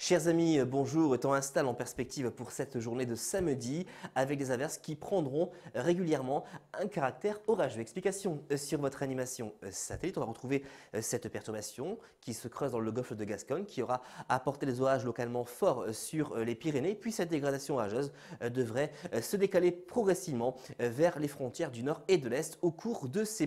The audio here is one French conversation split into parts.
Chers amis, bonjour. Temps installe en perspective pour cette journée de samedi avec des averses qui prendront régulièrement un caractère orageux. Explication euh, sur votre animation euh, satellite. On va retrouver euh, cette perturbation qui se creuse dans le golfe de Gascogne qui aura apporté des orages localement forts sur les Pyrénées. Puis cette dégradation orageuse devrait se décaler progressivement vers les frontières du nord et de l'est au cours de ces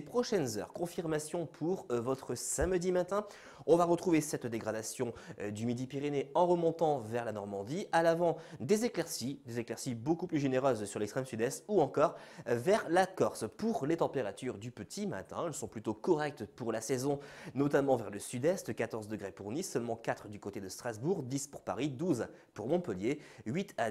prochaines heures. Confirmation pour votre samedi matin. On va retrouver cette dégradation du Midi-Pyrénées en remontant vers la Normandie, à l'avant des éclaircies, des éclaircies beaucoup plus généreuses sur l'extrême sud-est ou encore vers la Corse. Pour les températures du petit matin, elles sont plutôt correctes pour la saison, notamment vers le sud-est, 14 degrés pour Nice, seulement 4 du côté de Strasbourg, 10 pour Paris, 12 pour Montpellier, 8 à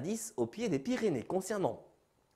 10 au pied des Pyrénées. Concernant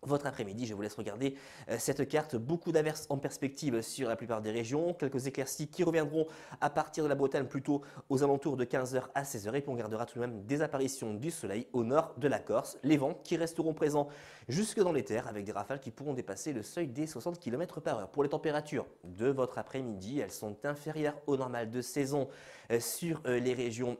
votre après-midi. Je vous laisse regarder euh, cette carte. Beaucoup d'averses en perspective sur la plupart des régions. Quelques éclaircies qui reviendront à partir de la Bretagne plutôt aux alentours de 15h à 16h. Et puis on gardera tout de même des apparitions du soleil au nord de la Corse. Les vents qui resteront présents jusque dans les terres avec des rafales qui pourront dépasser le seuil des 60 km par heure. Pour les températures de votre après-midi, elles sont inférieures au normal de saison euh, sur euh, les régions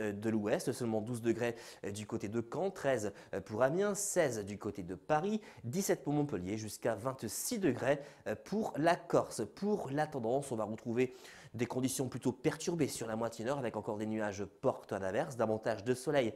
de l'ouest. Seulement 12 degrés du côté de Caen, 13 pour Amiens, 16 du côté de Paris, 17 pour Montpellier jusqu'à 26 degrés euh, pour la Corse. Pour la tendance, on va retrouver des conditions plutôt perturbées sur la moitié nord avec encore des nuages porteurs d'averses, davantage de soleil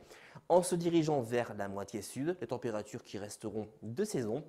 en se dirigeant vers la moitié sud, les températures qui resteront de saison.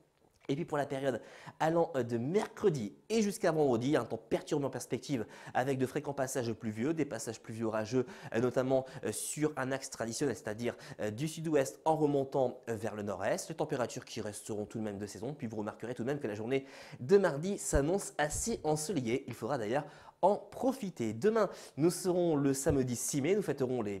Et puis pour la période allant de mercredi et jusqu'à vendredi, un temps perturbé en perspective avec de fréquents passages pluvieux, des passages pluvieux orageux, euh, notamment euh, sur un axe traditionnel, c'est-à-dire euh, du sud-ouest en remontant vers le nord-est. Les températures qui resteront tout de même de saison. Puis vous remarquerez tout de même que la journée de mardi s'annonce assez ensoleillée. Il faudra d'ailleurs en profiter. Demain, nous serons le samedi 6 mai, nous fêterons les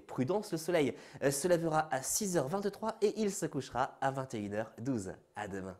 prudences. Le soleil se lèvera à 6h23 et il se couchera à 21h12. À demain.